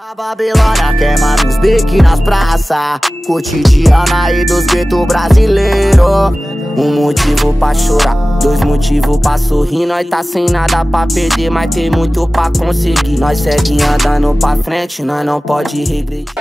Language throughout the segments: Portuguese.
A Babilônia queima nos beques nas praças Cotidiana aí dos guetos brasileiros Um motivo pra chorar, dois motivos pra sorrir. Nós tá sem nada pra perder, mas tem muito pra conseguir. Nós segue andando pra frente, nós não pode regredir.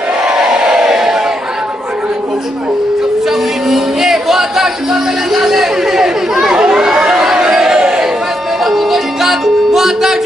Boa tarde,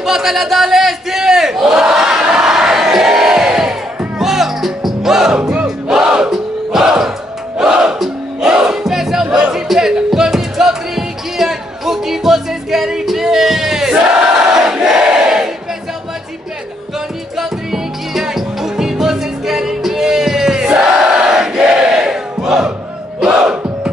batalha da Leste! Boa tarde,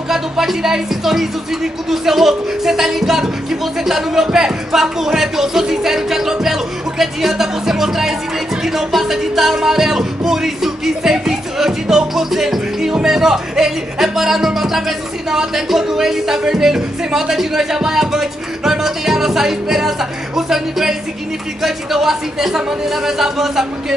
focado pra tirar esse sorriso cínico do seu rosto. Cê tá ligado que você tá no meu pé? Papo reto, eu sou sincero, te atropelo. O que adianta você mostrar esse dente que não passa de tá amarelo? Por isso que sem visto eu te dou um conselho. Menor, ele é paranormal, atravessa o sinal até quando ele tá vermelho. Sem maldade, nós já vai avante. Nós mantém a nossa esperança. O seu nível é insignificante, então assim dessa maneira nós avança. Porque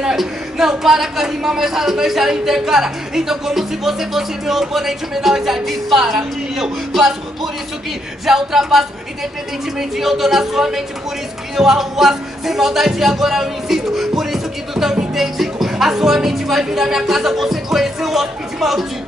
nós não para com a rima mais rara, nós já intercara. Então, como se você fosse meu oponente, o menor já dispara. E eu faço, por isso que já ultrapasso. Independentemente, eu tô na sua mente, por isso que eu arruaço. Sem maldade, agora eu insisto, por isso que tu me dedico. A sua mente vai vir à minha casa, você conheceu o hóspede maldito.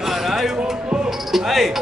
Caralho. Aí,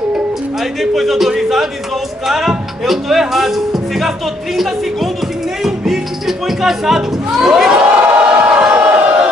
aí depois eu dou risada e zoo os caras, eu tô errado. Você gastou 30 segundos em nenhum beat ficou encaixado. O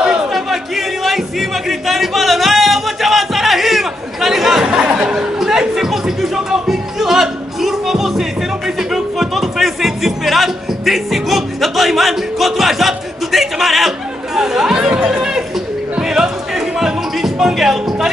beat tava aqui, ele lá em cima gritando e falando, ah, eu vou te amassar na rima, tá ligado? Moleque, você conseguiu jogar o beat de lado, juro pra você, você não percebeu que foi todo feio ser desesperado? 30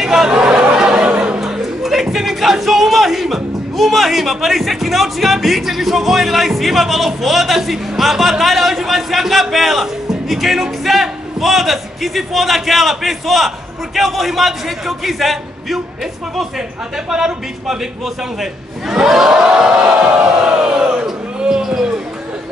ligado? Moleque, você não encaixou uma rima. Uma rima, parecia que não tinha beat, ele jogou ele lá em cima, falou foda-se, a batalha hoje vai ser a capela. E quem não quiser, foda-se, que se foda aquela pessoa, porque eu vou rimar do jeito que eu quiser, viu? Esse foi você, até parar o beat pra ver que você é um Zé.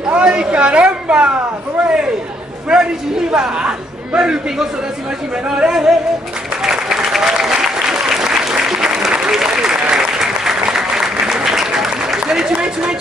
Ai caramba! Foi! Flores de riba! Barulho quem gostou dessa imagem menor é. é, é.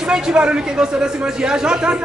Mente, mente, mente, mente, barulho quem gostou dessa imagem AJ, tá?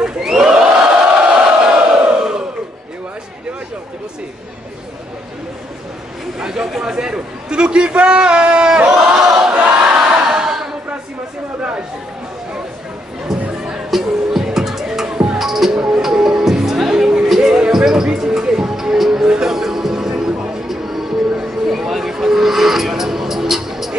Eu acho que deu AJ, e você? AJ 1 a 0. Tudo que vai!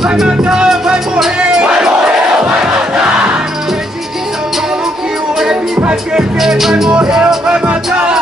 Vai matar, vai morrer. Vai morrer ou vai matar? Noite de São Paulo que o rap vai perder, vai morrer ou? Vai matar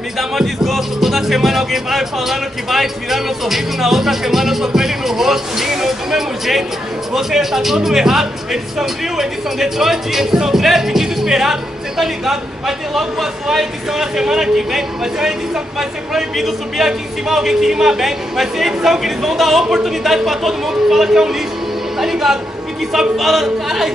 Me dá mó desgosto. Toda semana alguém vai falando que vai tirar meu sorriso. Na outra semana eu tô com ele no rosto, rindo do mesmo jeito. Você tá todo errado. Edição Drill, edição Detroit, edição Trap, desesperado. Você tá ligado? Vai ter logo a sua edição na semana que vem. Vai ser uma edição que vai ser proibido subir aqui em cima alguém que rima bem. Vai ser edição que eles vão dar oportunidade pra todo mundo que fala que é um lixo. Tá ligado? E que sobe falando, caralho,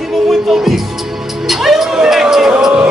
rima muito, são bicho. Olha o moleque,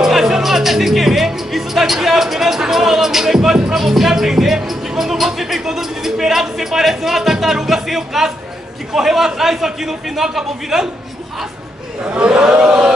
encaixando até sem querer. Isso daqui é apenas uma aula, molecote, pra você aprender. Que quando você vem todo desesperado, você parece uma tartaruga sem o casco. Que correu atrás, só que no final acabou virando churrasco.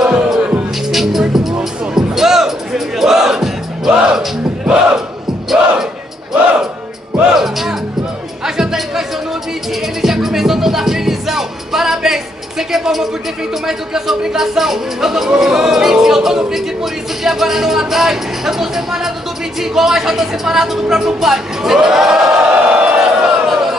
Feito mais do que a sua obrigação. Eu tô no beat, eu tô no beat, por isso que agora não atrai. Eu tô separado do beat, igual a Jota separado do próprio pai. Você tá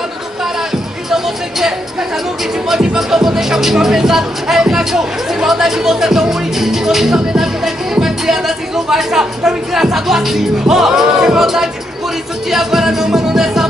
do caralho. Então você quer no beat, pode pra que eu vou deixar o clima pesado. É, cachorro, sem maldade você é tão ruim. Se você sabe da vida que faz piada, vocês não vai achar tão engraçado assim. Ó, sem maldade, por isso que agora meu mano nessa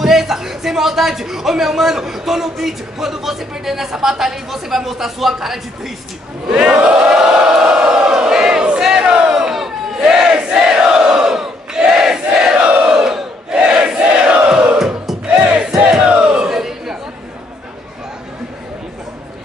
pureza. maldade. Ô meu mano, tô no beat. Quando você perder nessa batalha, aí, você vai mostrar sua cara de triste.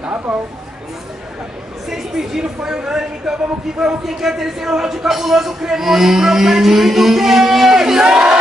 Tá bom. Vocês pediram, foi unânime, então vamos que vamos. Quem quer terceiro round cabuloso, cremoso, crocante do quê?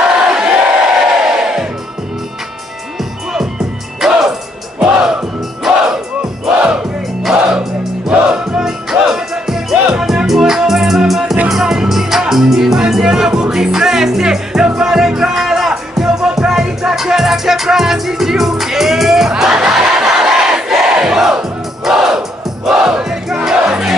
E fazer algo que preste Eu falei pra ela que eu vou cair daquela que é pra assistir o quê?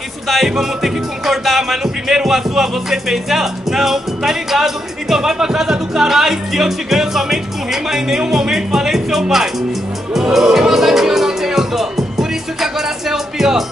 Isso daí vamos ter que concordar. Mas no primeiro a sua você fez ela? Não, tá ligado? Então vai pra casa do caralho que eu te ganho somente com rima. Em nenhum momento falei do seu pai. Se pior.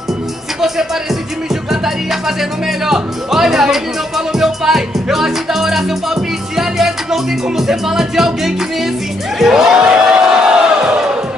Se você parece de me julgar, estaria fazendo melhor. Olha, ele não falou meu pai, eu acho da hora seu palpite. Aliás, não tem como você falar de alguém que nem existe.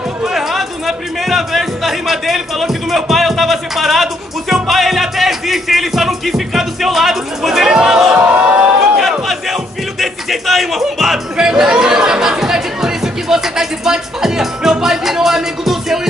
Eu tô errado, na primeira vez da rima dele falou que do meu pai eu tava separado. O seu pai ele até existe, ele só não quis ficar do seu lado. Pois ele falou, eu quero fazer um filho desse jeito aí, um arrombado. Verdade, é capacidade, por isso que você tá de patifaria. Meu pai virou amigo do seu e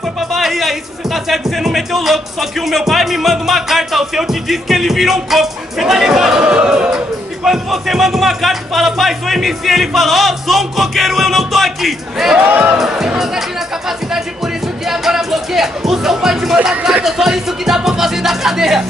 foi pra Bahia, isso você tá certo, você não meteu louco. Só que o meu pai me manda uma carta, o seu te disse que ele virou um coco. Você tá ligado? E quando você manda uma carta e fala, pai, sou MC, ele fala, ó, sou um coqueiro, eu não tô aqui. Você manda aqui na capacidade, por isso que agora bloqueia. O seu pai te manda carta, só isso que dá pra fazer da cadeia.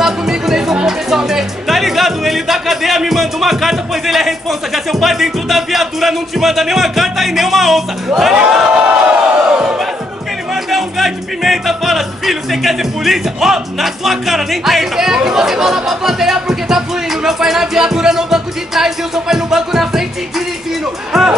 O meu pai não fala comigo nem pessoalmente. Tá ligado? Ele da cadeia me manda uma carta, pois ele é responsa. Já seu pai dentro da viatura não te manda nem uma carta e nem uma onça. Tá ligado? O máximo que ele manda é um gás de pimenta. Fala, filho, você quer ser polícia? Ó, na sua cara, nem A tenta. ideia é que você fala pra plateia porque tá fluindo. Meu pai na viatura no banco de trás e o seu pai no banco na frente dirigindo. Ah,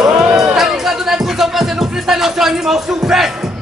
tá ligado, né, cuzão, fazendo freestyle, ô seu animal silvestre.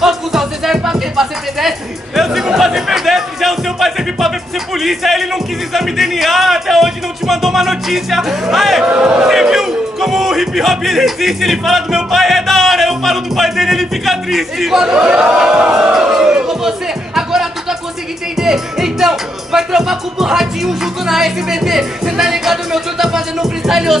Ô, cuzão, você serve pra quê? Pra ser pedestre? Eu sigo pra ser pedestre, já o seu pai serve pra ver pra ser polícia. Ele não quis exame DNA, até hoje não te mandou uma notícia. Aê, você viu como o hip hop ele existe? Ele fala do meu pai, é da hora. Eu falo do pai dele, ele fica triste. E quando eu com você, agora tu tá conseguindo entender. Então, vai trocar com o borradinho junto na SBT. Cê tá ligado, meu tio tá fazendo freestyle, ô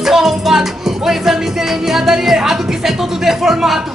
seu arrombado. O exame DNA daria errado, que cê é todo deformado.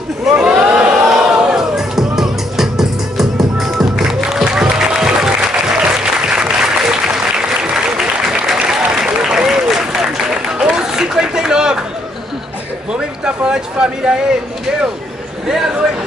Família aí, entendeu? Meia-noite.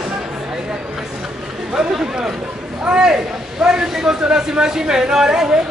Vamos que vamos. Aí, para quem gostou dessa imagem menor, é?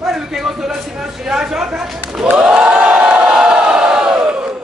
Para quem gostou dessa imagem AJ. Vou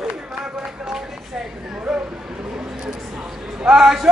firmar agora pela ordem certa, demorou? AJ.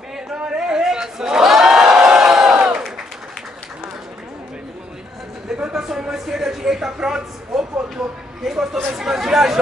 Menor é Levanta sua mão esquerda, direita, prótese ou cotô. Quem gostou dessa imagem de AJ,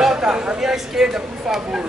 a minha esquerda, por favor.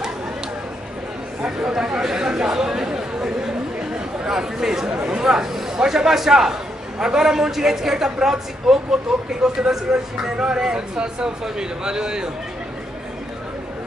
Tá, firmeza. Vamos lá. Pode abaixar. Agora mão direita, esquerda, prótese ou cotô. Quem gostou dessa imagem de menor é. Satisfação, família. Valeu aí, ó.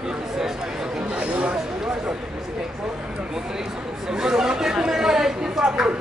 Eu acho que o AJ. Você quer que for? Conta aí, só Mano, mantém com o menor aí, por favor.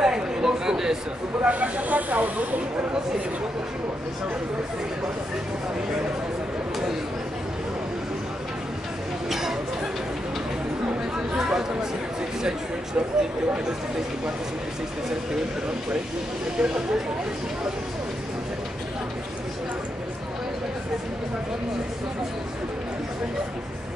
Aí. Eu vou pra não eu vou continuar.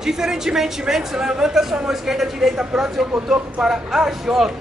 Diferentemente, levanta sua mão esquerda, direita, prótese ou cotoco para a J.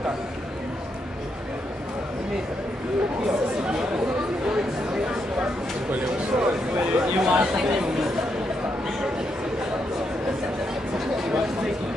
E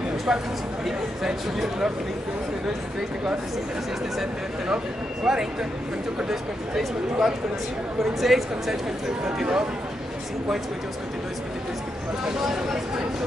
o. 24, 25, 27, 29, 31, 32, 33, 34, 35, 36, 37, 39, 40, 41, 42, 43, 44, 45, 46, 47, 48, 49, 50, 51, 52, 53, 54, 55.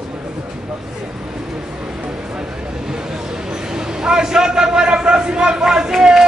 A J para a próxima fase!